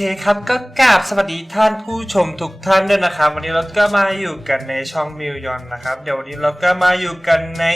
ครับก็กราบสวัสดีท่านผู้ชมทุกท่านด้วยนะครับ วันนี้เราก็มาอยู่กันในช่องมิวยอนนะครับ เดี๋ยววันนี้เราก็มาอยู่กันใน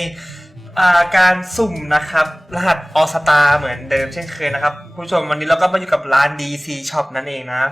อาการสุ่มนะครับ รหัสออสตาเหมือนเดิมเช่นเคยนะครับ ผู้ชมวันนี้เราก็มาอยู่กับร้าน DC Shop นั่นเองนะ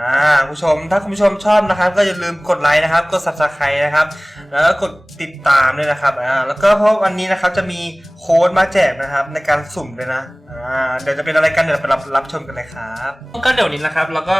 อ่าคุณผู้ชมถ้าคุณผู้ชมชอบนะครับ ก็อย่าลืมกดไลค์นะครับกด subscribe นะครับ แล้วก็กดติดตามด้วยนะครับอ่าแล้วก็เพราะวันนี้นะครับจะมีโค้ดมาแจกนะครับ ในการสุ่มด้วยนะอ่าเดี๋ยวจะเป็นอะไรกันเดี๋ยวเราไปรับรับชมกันเลยครับก็เดี๋ยวนี้นะครับเราก็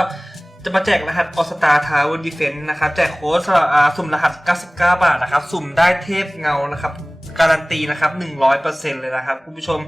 จะมาแจกรหัสออสตาทาวเวอร์ดีเฟนต์นะครับแจกโค้ดสำหรับสุ่มรหัส 99 บาทนะครับ สุ่มได้เทพเงานะครับการันตีนะครับ 100%เลยนะครับ คุณผู้ชม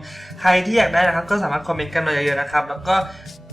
ใครที่อยากได้นะครับ ก็สามารถคอมเมนต์กันมาเยอะๆนะครับ แล้วก็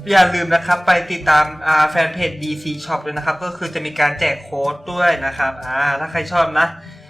อย่าลืมนะครับไปติดตามแฟนเพจ DC Shop ด้วยนะครับ ก็คือจะมีการแจกโค้ดด้วยนะครับอ่าถ้าใครชอบนะ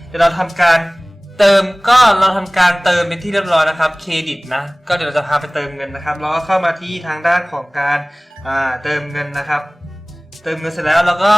เดี๋ยวเราทำการเติมก็เราทำการเติมเป็นที่เรียบร้อยนะครับเครดิตนะ ก็เดี๋ยวเราจะพาไปเติมเงินนะครับเราก็เข้ามาที่ทางด้านของการเติมเงินนะครับ เติมเงินเสร็จแล้วเราก็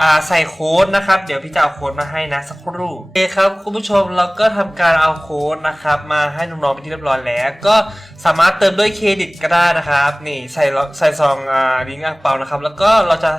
อ่าใส่โค้ดนะครับ เดี๋ยวพี่จะเอาโค้ดมาให้นะสักครู่โอเคครับคุณผู้ชมเราก็ทำการเอาโค้ดนะครับมาให้น้องๆเป็นที่เรียบร้อยแล้ว ก็สามารถเติมด้วยเครดิตก็ได้นะครับ นี่ใส่ใส่ซองอ่าลิงก์อ่างเปานะครับ แล้วก็เราจะ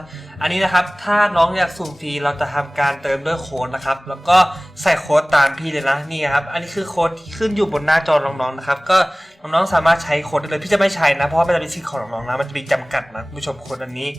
อันนี้นะครับ ถ้าน้องอยากสุ่มฟรีเราจะทำการเติมด้วยโค้ดนะครับ แล้วก็ใส่โค้ดตามพี่เลยนะนี่ครับ อันนี้คือโค้ดที่ขึ้นอยู่บนหน้าจอน้องๆนะครับ ก็น้องๆสามารถใช้โค้ดได้เลยพี่จะไม่ใช้นะเพราะว่ามันจะเป็นสิทธิ์ของน้องๆนะมันจะมีจำกัดนะคุณผู้ชมโค้ดอันนี้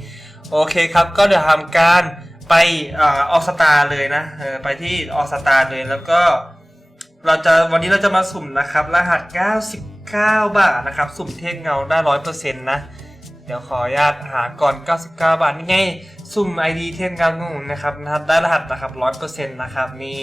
โอเคครับ ก็เดี๋ยวทำการ ไปออสตาเลยนะไปที่ออสตาเลยแล้วก็ เราจะวันนี้เราจะมาสุ่มนะครับ รหัส 99 บาทนะครับ สุ่มเทพเงาได้ร้อยเปอร์เซ็นต์นะ เดี๋ยวขออนุญาตหาก่อน 99 บาทนี่ไงสุ่ม ID เทพเงาหนูนะครับนะครับได้รหัสนะครับร้อยเปอร์เซ็นต์นะครับนี่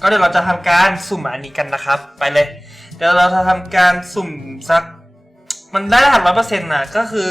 ก็เดี๋ยวเราจะทำการสุ่มอันนี้กันนะครับ ไปเลย เดี๋ยวเราจะทำการสุ่มสัก มันได้รหัสร้อยเปอร์เซ็นต์นะก็คือ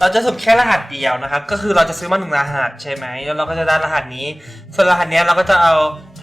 เราจะสุ่มแค่รหัสเดียวนะครับ ก็คือเราจะซื้อมาหนึ่งรหัสใช่ไหมแล้วเราก็จะได้รหัสนี้ ส่วนรหัสเนี้ยเราก็จะเอา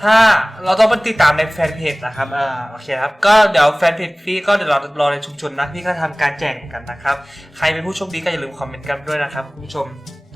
ถ้าเราต้องไปติดตามในแฟนเพจนะครับอ่าโอเคครับ ก็เดี๋ยวแฟนเพจพี่ก็เดี๋ยวเรารอในชุมชนนะพี่ก็ทำการแจกกันนะครับ ใครเป็นผู้โชคดีก็อย่าลืมคอมเมนต์กันด้วยนะครับคุณผู้ชม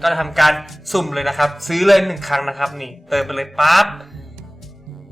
ก็จะทำการสุ่มเลยนะครับ ซื้อเลยหนึ่งครั้งนะครับ นี่เติมไปเลยปั๊บ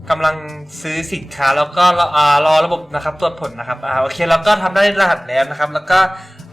กำลังซื้อสินค้าแล้วก็รออรอระบบนะครับตรวจผลนะครับอ่าโอเคเราก็ทำได้รหัสแล้วนะครับ แล้วก็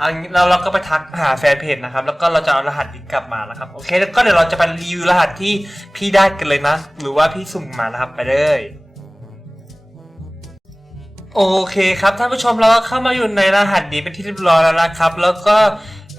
อันนี้เราเราก็ไปทักหาแฟนเพจนะครับ แล้วก็เราจะเอารหัสนี้กลับมานะครับ โอเค แล้วก็เดี๋ยวเราจะไปรีวิวรหัสที่พี่ได้กันเลยนะ หรือว่าพี่สุ่มมานะครับ ไปเลยโอเคครับท่านผู้ชมเราก็เข้ามาอยู่ในรหัสนี้เป็นที่เรียบร้อยแล้วนะครับ แล้วก็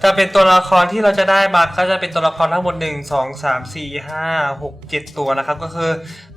จะเป็นตัวละครที่เราจะได้มาก็จะเป็นตัวละครทั้งหมด 1 2 3 4 5 6 7 ตัวนะครับ ก็คือ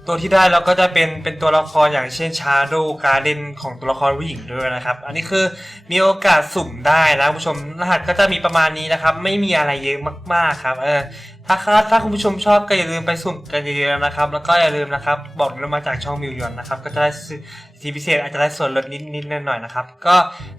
ตัวที่ได้เราก็จะเป็นเป็นตัวละครอย่างเช่นชาโดการ์เดนของตัวละครผู้หญิงด้วยนะครับ อันนี้คือมีโอกาสสุ่มได้นะคุณผู้ชมรหัสก็จะมีประมาณนี้นะครับ ไม่มีอะไรเยอะมากๆครับเออถ้าถ้าคุณผู้ชมชอบก็อย่าลืมไปสุ่มกันเยอะๆนะครับ แล้วก็อย่าลืมนะครับ บอกเลยว่ามาจากช่องมิวยอนนะครับ ก็จะได้สิทธิพิเศษอาจจะได้ส่วนลดนิดๆหน่อยๆนะครับ ก็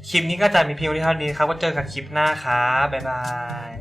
คลิปนี้ก็จะมีเพียงเท่านี้ครับก็เจอกันคลิปหน้าครับบ๊ายบาย